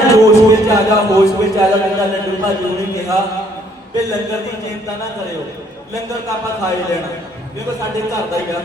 ਜੋਸ਼ ਵਿੱਚ ਆ ਜਾ, ਹੋਸ਼ ਵਿੱਚ ਆ ਜਾ, ਕਹਿੰਦਾ ਲੱਡੂ ਭਾਜੀ ਨੇ ਕਿਹਾ ਕਿ ਲੰਗਰ ਦੀ ਚਿੰਤਾ ਨਾ ਕਰਿਓ। ਲੰਗਰ ਤਾਂ ਆਪਾਂ ਖਾ ਹੀ ਲੈਣਾ। ਦੇਖੋ ਸਾਡੇ ਘਰ ਦਾ ਹੀ ਆ।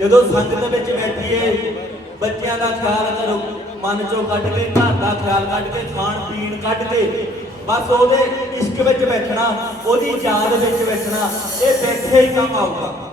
ਜਦੋਂ ਸੰਗਤ ਵਿੱਚ ਬੈਠੀਏ, ਬੱਚਿਆਂ ਦਾ ਖਿਆਲ ਕਰੋ, ਮਨ ਚੋਂ ਕੱਢ ਕੇ, ਘਰ ਦਾ ਖਿਆਲ ਕੱਢ ਕੇ, ਖਾਣ ਪੀਣ ਕੱਢ ਕੇ, ਬਸ ਉਹਦੇ ਇਸ਼ਕ ਵਿੱਚ ਬੈਠਣਾ, ਉਹਦੀ ਯਾਦ ਵਿੱਚ ਬੈਠਣਾ, ਇਹ ਬੈਠੇ ਹੀ ਕੰਮ ਆਊਗਾ।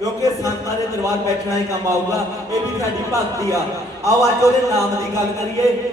ਕਿਉਂਕਿ ਸੰਤਾਂ ਦੇ ਦਰਬਾਰ ਬੈਠਣਾ ਹੀ ਕੰਮ ਆਊਗਾ, ਇਹ ਵੀ ਸਾਡੀ ਭਗਤੀ ਆ। ਆਓ ਅੱਜ ਉਹਦੇ ਨਾਮ ਦੀ ਗੱਲ ਕਰੀਏ।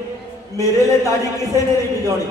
ਮੇਰੇ ਲਈ ਤਾੜੀ ਕਿਸੇ ਨੇ ਨਹੀਂ ਵਜਾਉਣੀ।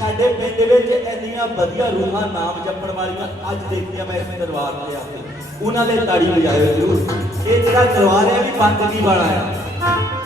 ਸਾਡੇ ਪਿੰਡ ਵਿੱਚ ਇੰਨੀਆਂ ਵਧੀਆ ਰੂਹਾਂ ਨਾਮ ਜਪਣ ਵਾਲੀਆਂ ਅੱਜ ਦੇਖਿਆ ਮੈਂ ਇਸ ਦਰਬਾਰ ਤੇ ਆ ਕੇ। ਉਹਨਾਂ ਦੇ ਤਾੜੀ ਵਜਾਇਓ ਜਰੂਰ। ਇਹ ਜਿਹੜਾ ਦਰਬਾਰ ਹੈ ਵੀ ਬੰਦਗੀ ਵਾਲਾ ਹੈ।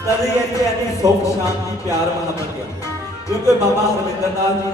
ਕਦੇ ਇੱਥੇ ਇੰਨੀ ਸੁੱਖ, ਸ਼ਾਂਤੀ, ਪਿਆਰ ਮੁਹੱਬਤ ਹੈ ਕਿਉਂਕਿ ਬਾਬਾ ਹਰਮਿੰਦਰ ਨਾਥ ਜੀ,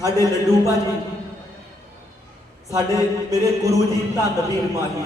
ਸਾਡੇ ਲੱਡੂ ਭਾਜੀ ਸਾਡੇ ਮੇਰੇ ਗੁਰੂ ਜੀ ਧੰਨ ਵੀਰ ਮਾਹੀ।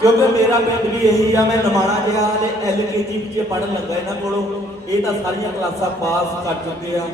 ਕਿਉਂਕਿ ਮੇਰਾ ਪਿੰਡ ਵੀ ਇਹੀ ਆ, ਮੈਂ ਨਮਾਣਾ ਜਿਹਾ ਹਲੇ ਐਲਕੇਜੀ ਵਿੱਚ ਪੜਨ ਲੱਗਾ ਇਹਨਾਂ ਕੋਲੋਂ। ਇਹ ਤਾਂ ਸਾਰੀਆਂ ਕਲਾਸਾਂ ਪਾਸ ਕਰ ਚੁੱਕੇ ਆ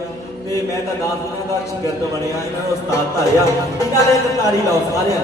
ਤੇ ਮੈਂ ਤਾਂ 10 ਇਹਨਾਂ ਦਾ ਸ਼ਾਗਿਰਦ ਬਣਿਆ, ਇਹਨਾਂ ਨੂੰ ਉਸਤਾਦ ਧਾਰਿਆ। ਇਹਨਾਂ ਨੇ ਇੱਕ ਤਾੜੀ ਲਾਓ ਸਾਰਿਆਂ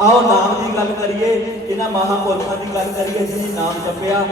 ਆਓ ਨਾਮ ਦੀ ਗੱਲ ਕਰੀਏ, ਇਹਨਾਂ ਮਹਾਪੁਰਖਾਂ ਦੀ ਗੱਲ ਕਰੀਏ, ਜਿਹਨੇ ਨਾਮ ਜਪਿਆ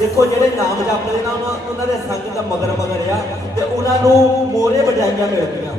ਦੇਖੋ ਜਿਹੜੇ ਨਾਮ ਜਪਦੇ ਨਾ ਉਹਨਾਂ ਦੇ ਸੰਗ ਦਾ ਮਗਰ ਮਗਰ ਆ ਤੇ ਉਹਨਾਂ ਨੂੰ ਮੋਰੇ ਵਡਾਈਆਂ ਮਿਲਦੀਆਂ।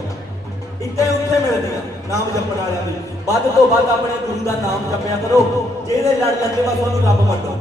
ਇੱਥੇ ਉੱਥੇ ਮਿਲਦੀਆਂ ਨਾਮ ਜਪਣ ਵਾਲਿਆਂ ਦੀ। ਵੱਧ ਤੋਂ ਵੱਧ ਆਪਣੇ ਗੁਰੂ ਦਾ ਨਾਮ ਜਪਿਆ ਕਰੋ। ਜਿਹਦੇ ਲੜ ਲੱਗੇ ਬਸ ਉਹਨੂੰ ਰੱਬ ਮੰਨੋ।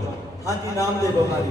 ਹਾਂਜੀ, ਨਾਮ ਦੇ ਬੋਹਾਰੀ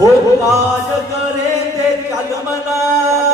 ਹੋ ਕਾਜ ਕਰੇ ਤੇ ਚੱਲ ਮਨਾ।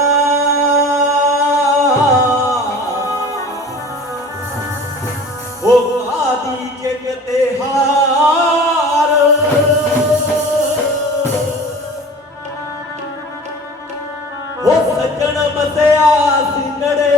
ਕਾਦੀ ਜਿਗ ਤੇ ਹਾਰ। ਹੋ ਸੱਜਣ ਮਸਿਆ ਸਿੰਨੜੇ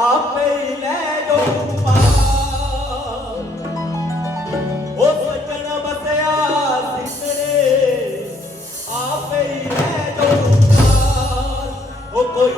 ਆਪੇ ਹੀ ਲੈ ਜੋ ਪਾ ਉਹ ਸੱਜਣ ਬਸਿਆ ਸਿੰਦਰੇ ਆਪੇ ਹੀ ਰਹਿ ਜਾਊਗਾ ਉਹ ਕੋਈ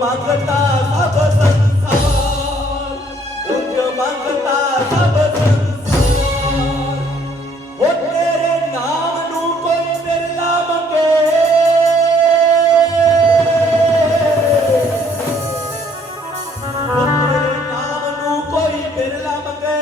ਮੰਗਤਾ ਸਭ ਸੰਸਾਰ ਉਜ ਮੰਗਤਾ ਸਭ ਸੰਸਾਰ। ਹੋ ਤੇਰੇ ਨਾਮ ਨੂੰ ਕੋਈ ਬਿਰਲਾ ਮੰਗੇ। ਹੋ ਤੇਰੇ ਨਾਮ ਨੂੰ ਕੋਈ ਬਿਰਲਾ ਮੰਗੇ।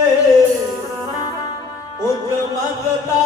ਉਜ ਮੰਗਤਾ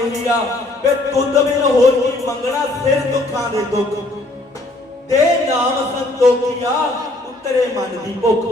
ਇਹੀ ਆ ਕਿ ਤੁਧ ਬਿਨ ਹੋਰ ਕੀ ਮੰਗਣਾ? ਸਿਰ ਦੁੱਖਾਂ ਦੇ ਦੁੱਖ। ਤੇ ਨਾਮ ਸੰਤੋਖੀਆ, ਉਤਰੇ ਮਨ ਦੀ ਭੁੱਖ।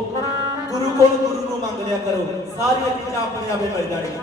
ਗੁਰੂ ਕੋਲ ਗੁਰੂ ਨੂੰ ਮੰਗ ਲਿਆ ਕਰੋ। ਸਾਰੀਆਂ ਚੀਜ਼ਾਂ ਆਪਣੇ ਆਪੇ ਮਿਲ ਜਾਣਗੀਆਂ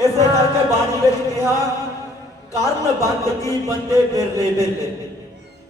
ਇਸੇ ਕਰਕੇ ਬਾਣੀ ਵਿੱਚ ਕਿਹਾ, ਕਰਨ ਬੰਦ ਕੀ ਬੰਦੇ ਬਿਰਲੇ ਬਿਰਲੇ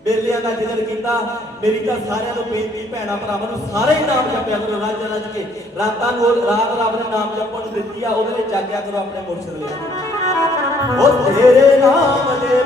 ਬੇਲਿਆਂ ਦਾ ਜ਼ਿਕਰ ਕੀਤਾ, ਮੇਰੀ ਤਾਂ ਸਾਰਿਆਂ ਨੂੰ ਬੇਨਤੀ, ਭੈਣਾ ਭਰਾਵਾਂ ਨੂੰ ਸਾਰੇ ਹੀ ਨਾਮ ਜਪਿਆ ਕਰੋ, ਰੱਜ ਰੱਜ ਕੇ। ਰਾਤਾਂ ਨੂੰ ਰਾਤ ਰੱਬ ਨੇ ਨਾਮ ਜਪਣ ਨੂੰ ਦਿੱਤੀ ਆ, ਉਹਦੇ ਵਿੱਚ ਜਾਗਿਆ ਕਰੋ ਆਪਣੇ ਮੁਰਸ਼ਿਦ ਲਈ। ਉਹ ਤੇਰੇ ਨਾਮ ਦੇ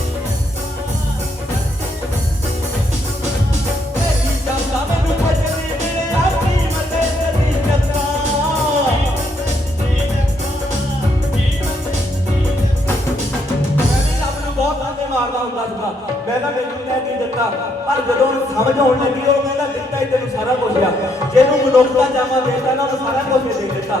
ਜੋ ਕਹਿੰਦਾ ਦਿੱਤਾ ਹੀ ਤੈਨੂੰ ਸਾਰਾ ਕੁਝ ਆ। ਜਿਹਨੂੰ ਮਨੁੱਖਤਾ ਜਾਵਾ ਦੇਤਾ ਨਾ ਉਹ ਸਾਰਾ ਕੁਝ ਦੇ ਦਿੱਤਾ।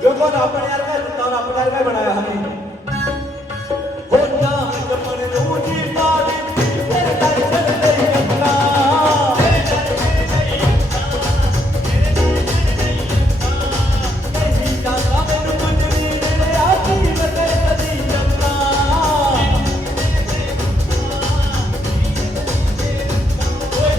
ਕਿਉਂਕਿ ਰੱਬ ਨੇ ਅਰਗਾ ਦਿੱਤਾ ਰੱਬ ਆਪਣੇ ਅਰਗਾ ਬਣਾਇਆ ਹਮੇ।